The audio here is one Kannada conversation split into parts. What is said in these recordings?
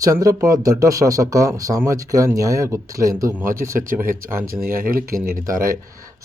ಚಂದ್ರಪ್ಪ ದೊಡ್ಡ ಶಾಸಕ, ಸಾಮಾಜಿಕ ನ್ಯಾಯ ಗೊತ್ತಿಲ್ಲ ಎಂದು ಮಾಜಿ ಸಚಿವ ಎಚ್. ಆಂಜನೇಯ ಹೇಳಿಕೆ ನೀಡಿದ್ದಾರೆ.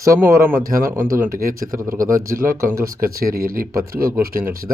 ಸೋಮವಾರ ಮಧ್ಯಾಹ್ನ ಒಂದು ಗಂಟೆಗೆ ಚಿತ್ರದುರ್ಗದ ಜಿಲ್ಲಾ ಕಾಂಗ್ರೆಸ್ ಕಚೇರಿಯಲ್ಲಿ ಪತ್ರಿಕಾಗೋಷ್ಠಿ ನಡೆಸಿದ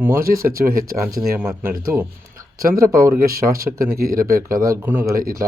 ಮಾಜಿ ಸಚಿವ ಎಚ್. ಆಂಜನೇಯ ಮಾತನಾಡಿದ್ದು, ಚಂದ್ರಪ್ಪ ಅವರಿಗೆ ಶಾಸಕನಿಗೆ ಇರಬೇಕಾದ ಗುಣಗಳೇ ಇಲ್ಲ.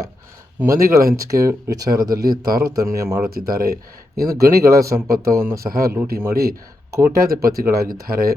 ಮನೆಗಳ ಹಂಚಿಕೆ ವಿಚಾರದಲ್ಲಿ ತಾರತಮ್ಯ ಮಾಡುತ್ತಿದ್ದಾರೆ. ಇನ್ನು ಗಣಿಗಳ ಸಂಪತ್ತವನ್ನು ಸಹ ಲೂಟಿ ಮಾಡಿ ಕೋಟ್ಯಾಧಿಪತಿಗಳಾಗಿದ್ದಾರೆ.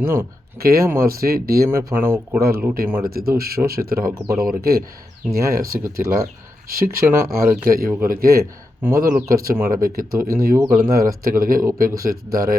ಇನ್ನು K M R C D M F ಹಣವು ಕೂಡ ಲೂಟಿ ಮಾಡುತ್ತಿದ್ದು, ಶೋಷಿತರು ಹಾಗೂ ಬಡವರಿಗೆ ನ್ಯಾಯ ಸಿಗುತ್ತಿಲ್ಲ. ಶಿಕ್ಷಣ, ಆರೋಗ್ಯ ಇವುಗಳಿಗೆ ಮೊದಲು ಖರ್ಚು ಮಾಡಬೇಕಿತ್ತು. ಇನ್ನು ಇವುಗಳನ್ನು ರಸ್ತೆಗಳಿಗೆ ಉಪಯೋಗಿಸುತ್ತಿದ್ದಾರೆ.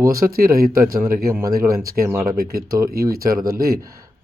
ವಸತಿ ರಹಿತ ಜನರಿಗೆ ಮನೆಗಳ ಹಂಚಿಕೆ ಮಾಡಬೇಕಿತ್ತು. ಈ ವಿಚಾರದಲ್ಲಿ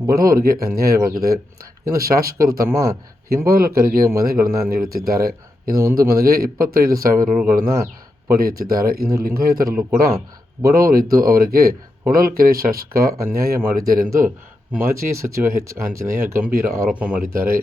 ಬಡವರಿಗೆ ಅನ್ಯಾಯವಾಗಿದೆ. ಇನ್ನು ಶಾಸಕರು ತಮ್ಮ ಹಿಂಬಾಲಕರಿಗೆ ಮನೆಗಳನ್ನು ನೀಡುತ್ತಿದ್ದಾರೆ. ಇನ್ನು ಒಂದು ಮನೆಗೆ ಇಪ್ಪತ್ತೈದು ಸಾವಿರ ರುಗಳನ್ನು ಪಡೆಯುತ್ತಿದ್ದಾರೆ. ಇನ್ನು ಲಿಂಗಾಯತರಲ್ಲೂ ಕೂಡ ಬಡವರಿದ್ದು ಅವರಿಗೆ ಹೊಳಲ್ಕೆರೆ ಶಾಸಕ ಅನ್ಯಾಯ ಮಾಡಿದ್ದಾರೆಂದು ಮಾಜಿ ಸಚಿವ ಎಚ್. ಆಂಜನೇಯ ಗಂಭೀರ ಆರೋಪ ಮಾಡಿದ್ದಾರೆ.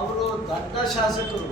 ಅವರು ದೊಡ್ಡ ಶಾಸಕರು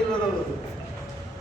ಇಲ್ಲದವರು,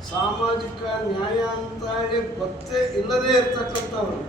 ಸಾಮಾಜಿಕ ನ್ಯಾಯ ಅಂತ ಹೇಳಿ ಗೊತ್ತೇ ಇಲ್ಲದೇ ಇರ್ತಕ್ಕಂಥವ್ರು.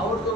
ಅವ್ರದ್ದು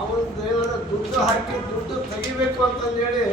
ಅವನದ್ದು ಏನಾದ್ರು ದುಡ್ಡು ಹಾಕಿ ದುಡ್ಡು ತೆಗಿಬೇಕು ಅಂತಂದೇಳಿ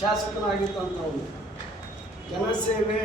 ಶಾಸಕನಾಗಿದ್ದಂಥವ್ರು. ಜನಸೇವೆ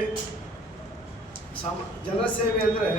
ಸಮ, ಜನಸೇವೆ ಅಂದರೆ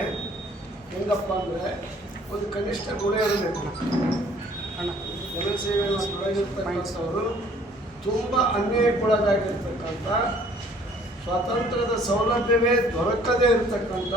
ಹೆಂಗಪ್ಪ ಅಂದರೆ ಒಂದು ಕನಿಷ್ಠ ಗುಣ ಇರಬೇಕು. ಅಣ್ಣ ಜನಸೇವೆಯನ್ನು ತೊಡಗಿರ್ತಕ್ಕಂಥವರು ತುಂಬ ಅನ್ಯಾಯಕ್ಕೊಳಗಾಗಿರ್ತಕ್ಕಂಥ, ಸ್ವಾತಂತ್ರ್ಯದ ಸೌಲಭ್ಯವೇ ದೊರಕದೇ ಇರತಕ್ಕಂಥ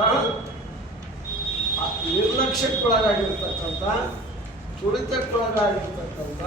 ನಿರ್ಲಕ್ಷ್ಯಕ್ಕೊಳಗಾಗಿರ್ತಕ್ಕಂಥ, ತುಳಿತಕ್ಕೊಳಗಾಗಿರ್ತಕ್ಕಂಥ,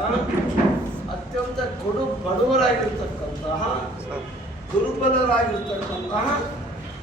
ಅತ್ಯಂತ ಕೊಡು ಬಡವರಾಗಿರ್ತಕ್ಕಂತಹ ದುರ್ಬಲರಾಗಿರ್ತಕ್ಕಂತಹ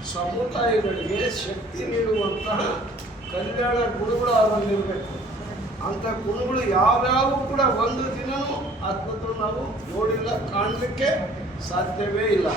ಸಮುದಾಯಗಳಿಗೆ ಶಕ್ತಿ ನೀಡುವಂತಹ ಕಲ್ಯಾಣ ಗುಣಗಳು ಅವರಲ್ಲಿರಬೇಕು ಅಂಥ ಗುಣಗಳು ಯಾವ್ಯಾವು ಕೂಡ ಒಂದು ದಿನವೂ ಅದ್ಭುತ ನಾವು ನೋಡಿಲ್ಲ, ಕಾಣಲಿಕ್ಕೆ ಸಾಧ್ಯವೇ ಇಲ್ಲ.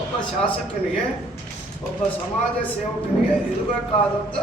ಒಬ್ಬ ಶಾಸಕನಿಗೆ, ಒಬ್ಬ ಸಮಾಜ ಸೇವಕನಿಗೆ ಇರಬೇಕಾದಂಥ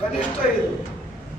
ಕನಿಷ್ಠ ಇದು.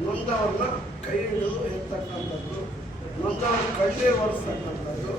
ನೊಂದವ್ರನ್ನ ಕೈ ಹಿಡಿದು ಇರ್ತಕ್ಕಂಥದ್ದು ನೊಂದವ್ರ ಕಣ್ಣೀರು ಒರೆಸ್ತಕ್ಕಂಥದ್ದು,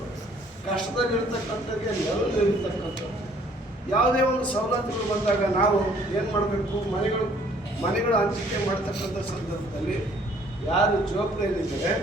ಕಷ್ಟದಲ್ಲಿರ್ತಕ್ಕಂಥದ್ದೇ ನೆರವು ನೀಡತಕ್ಕಂಥದ್ದು ಯಾವುದೇ ಒಂದು ಸವಲತ್ತುಗಳು ಬಂದಾಗ ನಾವು ಏನು ಮಾಡಬೇಕು? ಮನೆಗಳು ಮನೆಗಳು ಹಂಚಿಕೆ ಮಾಡ್ತಕ್ಕಂಥ ಸಂದರ್ಭದಲ್ಲಿ ಯಾರು ಜೋಪಡಿಯಲ್ಲಿದ್ದಾರೆ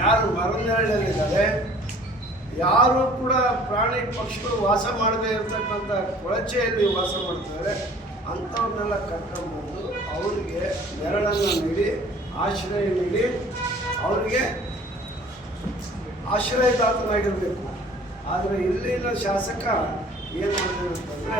ಯಾರು ಮರನಹಳ್ಳಿಯಲ್ಲಿದ್ದಾರೆ ಯಾರು ಕೂಡ ಪ್ರಾಣಿ ಪಕ್ಷಿಗಳು ವಾಸ ಮಾಡದೇ ಇರತಕ್ಕಂಥ ಕೊಳಚೆಯಲ್ಲಿ ವಾಸ ಮಾಡ್ತಿದ್ದಾರೆ, ಅಂಥವ್ರನ್ನೆಲ್ಲ ಕರ್ಕೊಂಡ್ಬಂದು ಅವರಿಗೆ ನೆರಳನ್ನು ನೀಡಿ, ಆಶ್ರಯ ನೀಡಿ, ಅವರಿಗೆ ಆಶ್ರಯದಾತನಾಗಿರಬೇಕು. ಆದರೆ ಇಲ್ಲಿನ ಶಾಸಕ ಏನು ಮಾಡಿದ್ರು ಅಂತಂದರೆ,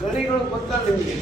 ಗಣಿಗಳು ಗೊತ್ತಲ್ಲ ನಿಮಗೆ.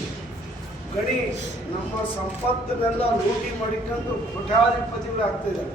ಗಣಿ ನಮ್ಮ ಸಂಪತ್ತನ್ನೆಲ್ಲ ಲೂಟಿ ಮಾಡಿಕೊಂಡು ಕೋಟ್ಯಾಧಿಪತಿಗಳು ಆಗ್ತಿದ್ದಾರೆ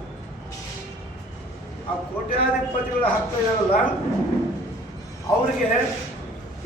ಆ ಕೋಟ್ಯಾಧಿಪತಿಗಳು ಹಾಕ್ತಾ ಇದಾರಲ್ಲ ಅವರಿಗೆ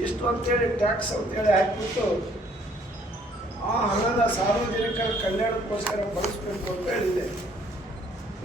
ಇಷ್ಟು ಅಂತೇಳಿ ಟ್ಯಾಕ್ಸ್ ಅಂತೇಳಿ ಹಾಕ್ಬಿಟ್ಟು ಆ ಹಣದ ಸಾರ್ವಜನಿಕರ ಕಲ್ಯಾಣಕ್ಕೋಸ್ಕರ ಬಳಸಬೇಕು ಅಂತ ಹೇಳಿದೆ.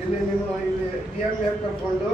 ಇಲ್ಲಿ ನಿಮ್ಮ ಇಲ್ಲಿ ಡಿ ಎಂ ಎಫ್ ಕರ್ಕೊಂಡು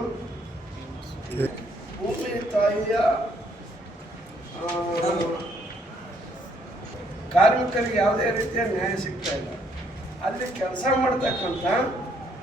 ಕಾರ್ಮಿಕರಿಗೆ ಯಾವುದೇ ರೀತಿಯ ನ್ಯಾಯ ಸಿಗ್ತಾ ಇಲ್ಲ. ಅಲ್ಲಿ ಕೆಲಸ ಮಾಡ್ತಕ್ಕಂಥ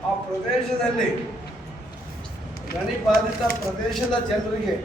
ಆ ಪ್ರದೇಶದಲ್ಲಿ ಗಣಿ ಬಾಧಿತ ಪ್ರದೇಶದ ಜನರಿಗೆ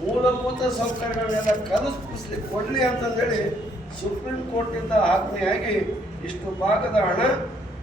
ಮೂಲಭೂತ ಸೌಕರ್ಯಗಳನ್ನೆಲ್ಲ ಕಲಿಸ್ಲಿಕ್ಕೆ ಕೊಡಲಿ ಅಂತಂದೇಳಿ ಸುಪ್ರೀಂ ಕೋರ್ಟ್ನಿಂದ ಆಜ್ಞೆಯಾಗಿ ಇಷ್ಟು ಭಾಗದ ಹಣ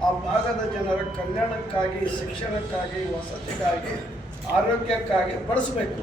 ಆ ಭಾಗದ ಜನರ ಕಲ್ಯಾಣಕ್ಕಾಗಿ, ಶಿಕ್ಷಣಕ್ಕಾಗಿ, ವಸತಿಗಾಗಿ, ಆರೋಗ್ಯಕ್ಕಾಗಿ ಬಳಸಬೇಕು.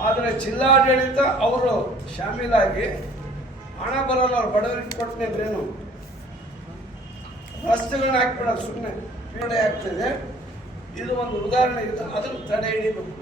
ಆದರೆ ಜಿಲ್ಲಾಡಳಿತ ಅವರು ಶಾಮೀಲಾಗಿ ಹಣ ಬರೋಲ್ಲ ಅವ್ರು, ಬಡವರಿಗೆ ಕೊಟ್ಟನೆ ಬೇನು ರಸ್ತೆಗಳನ್ನ ಹಾಕ್ಬಿಡೋದು ಸುಮ್ಮನೆ ಪೀಡೆ ಆಗ್ತಿದೆ. ಇದು ಒಂದು ಉದಾಹರಣೆ ಇದೆ ಅದನ್ನು ತಡೆ ಹಿಡಿಬೇಕು.